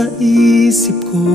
sa isip ko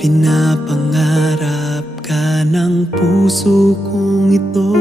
Pinapangarap ka ng puso kong ito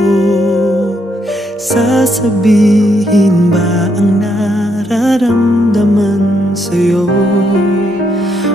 Sasabihin ba ang nararamdaman sa'yo?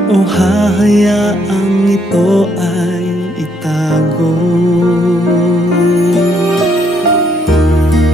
O hahayaang ito ay itago?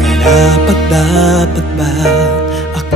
Karapat dapat ba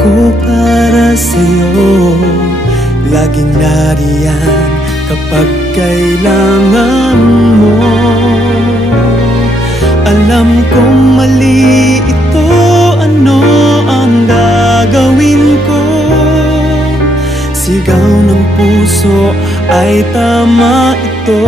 ako para sa'yo? Laging nariyan kapag kailangan mo Alam kong mali ito, ano ang gagawin ko? Sigaw ng puso ay tama ito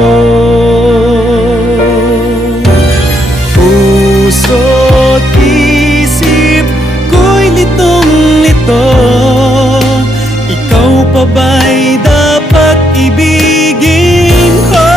pa dapat ibigin ko?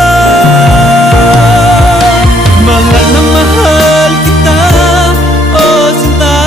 Mahal na mahal kita, o oh sinta.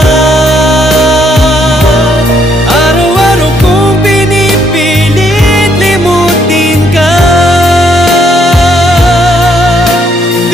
Araw-araw kong pinipilit limutin ka.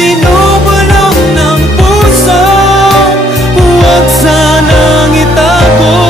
Binubulong ng puso, huwag sanang itago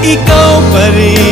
Ikaw pa rin.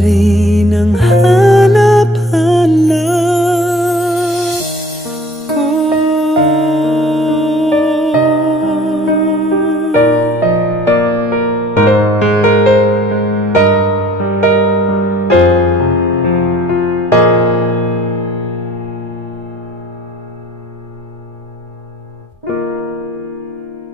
city